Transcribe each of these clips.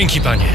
Dzięki, panie.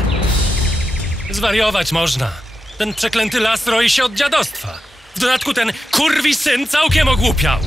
Zwariować można. Ten przeklęty las roi się od dziadostwa. W dodatku ten kurwi syn całkiem ogłupiał.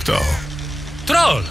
Kto? Troll!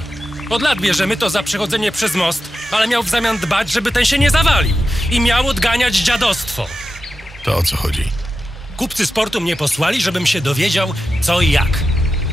Od lat bierzemy to za przechodzenie przez most, ale miał w zamian dbać, żeby ten się nie zawalił. I miał odganiać dziadostwo. To o co chodzi? Kupcy sportu mnie posłali, żebym się dowiedział, co i jak.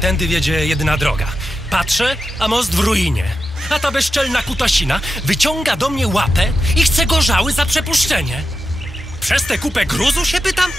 Tędy wiedzie jedyna droga. Patrzę, a most w ruinie. A ta bezczelna kutasina wyciąga do mnie łapę i chce gorzały za przepuszczenie. Przez tę kupę gruzu się pytam?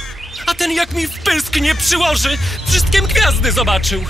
A ten jak mi w pysk nie przyłoży, wszystkim gwiazdy zobaczył.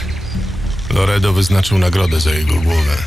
Loredo wyznaczył nagrodę za jego głowę.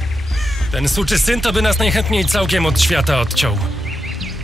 Ten suczy syn to by nas najchętniej całkiem od świata odciął.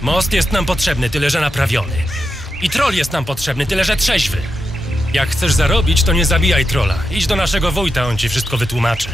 Most jest nam potrzebny, tyle że naprawiony. I troll jest nam potrzebny, tyle że trzeźwy. Jak chcesz zarobić, to nie zabijaj trola. Idź do naszego wójta, on ci wszystko wytłumaczy.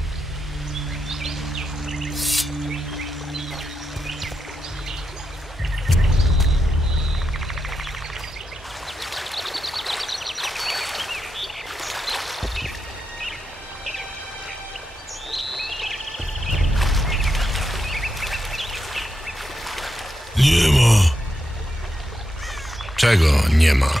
Czego nie ma?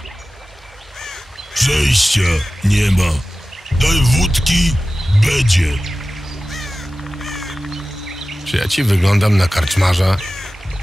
Przejścia nie ma. Daj wódki, będzie. Czy ja ci wyglądam na karczmarza?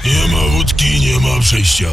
Nie ma wódki, nie ma przejścia.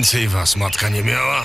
Więcej was matka nie miała?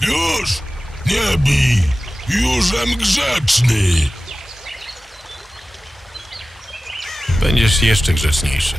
Już! Nie bij! Jużem grzeczny! Będziesz jeszcze grzeczniejszy.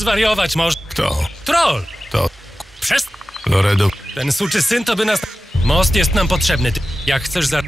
Zwariować może. Kto? Troll! To Przez... Loredo. Ten suczy syn to by nas... Most jest nam potrzebny. Jak chcesz za...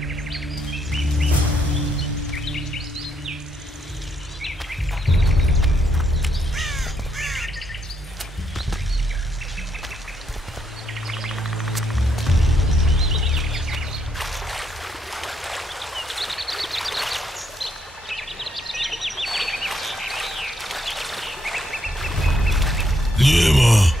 Nie ma.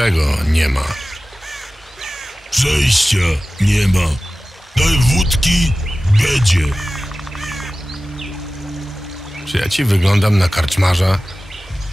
Czego nie ma? Przejścia nie ma. Daj wódki, będzie. Czy ja ci wyglądam na karczmarza?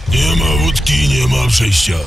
Nie ma wódki, nie ma przejścia.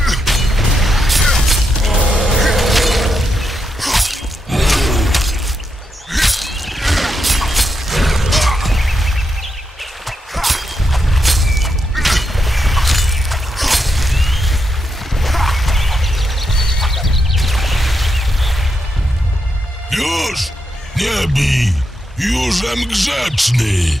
Nie bij! Jużem grzeczny!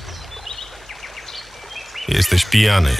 Jesteś pijany.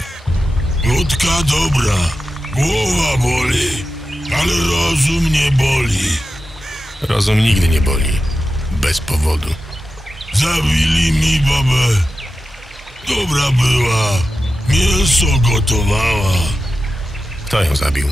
Wódka dobra, głowa boli, ale rozum nie boli. Rozum nigdy nie boli. Bez powodu. Zabili mi babę. Dobra była, mięso gotowała. Kto ją zabił?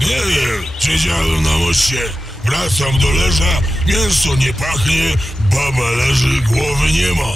Nie wiem, siedziałem na moście, wracam do leża, mięso nie pachnie, baba leży, głowy nie ma.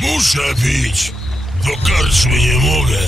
Muszę pić, do karczmy nie mogę,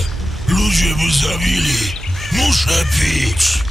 ludzie by zabili, muszę pić.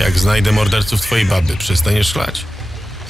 Jak znajdę morderców twojej baby, przestaniesz szlać.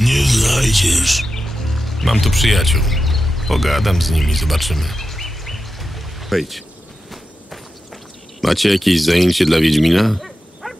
Nie znajdziesz. Mam tu przyjaciół. Pogadam z nimi, zobaczymy. Wejdź. Macie jakieś zajęcie dla Wiedźmina?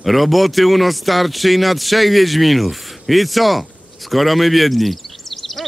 Roboty u nas starczy i na trzech Wiedźminów. I co? Skoro my biedni.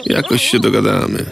Jakoś się dogadamy.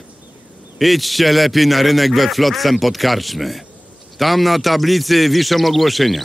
Idźcie lepiej na rynek we Flotsam pod karczmę. Tam na tablicy wiszą ogłoszenia.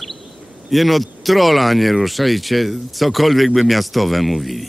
Jeno trola nie ruszajcie, cokolwiek by miastowe mówili.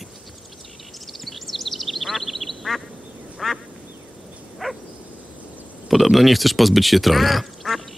Podobno nie chcesz pozbyć się trona.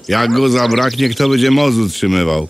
Jak go zabraknie, kto będzie most utrzymywał?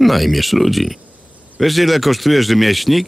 Najmiesz ludzi. Wiesz ile kosztuje rzemieślnik?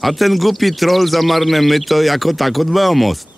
A ten głupi troll za marne myto jako tak dba o most.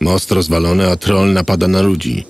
Most rozwalony, a troll napada na ludzi.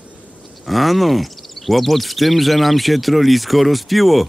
Ano, kłopot w tym, że nam się trolisko rozpiło.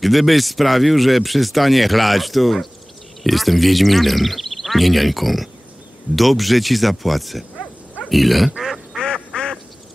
Gdybyś sprawił, że przestanie chlać, to Jestem Wiedźminem, nie niańką. dobrze ci zapłacę. Ile?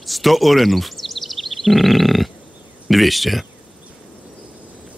Sto orenów. Dwieście.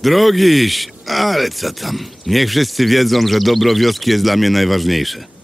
Drogiś, ale co tam? Niech wszyscy wiedzą, że dobro wioski jest dla mnie najważniejsze.